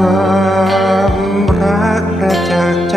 ความรักประจากใจ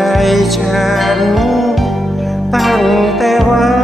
ฉัน ตั้งแต่วัน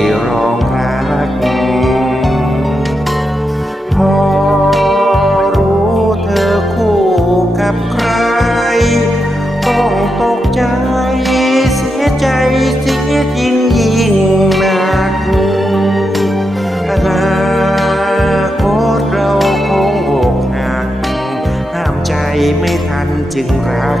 จึงรัก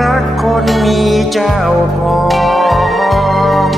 รักคนมีเจ้าของ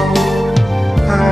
ถ้า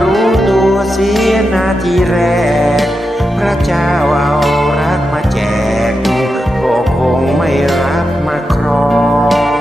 รู้ตัวเสียนาทีแรก พระเจ้าเอารักมาแจกก็คงไม่รับมาครอง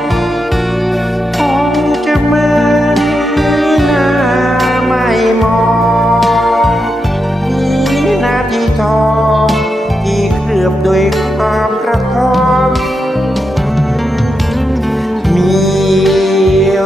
คงจะเมินหน้าไม่มองนี่นาทีทอง บด้วยความระทมมี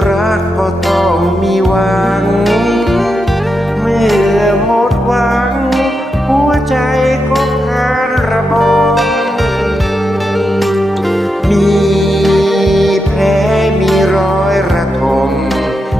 รักก็ต้องมีหวัง เมื่อหมดหวัง หัวใจก็พานระบมมีแผลมีรอยระทม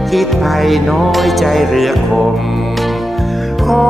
คิดไปน้อยใจเรือคมคอ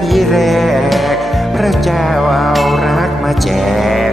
ทีแรก พระเจ้าเอารักมาแจก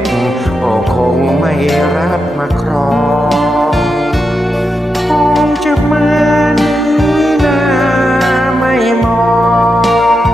ก็คงไม่รับมาครองคงจะมือนหน้าไม่มอง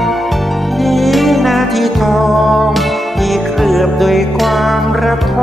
นี่นาที่ทองที่เคลือบด้วยความระท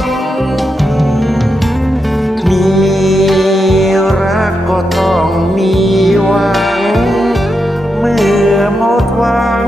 มมีรักก็ต้ อหมดหวัง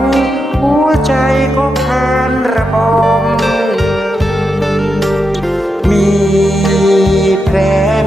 หัวใจก็พานระบม มีแผล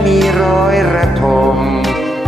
มีรอยระทม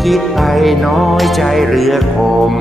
คิดไปน้อยใจเรือคม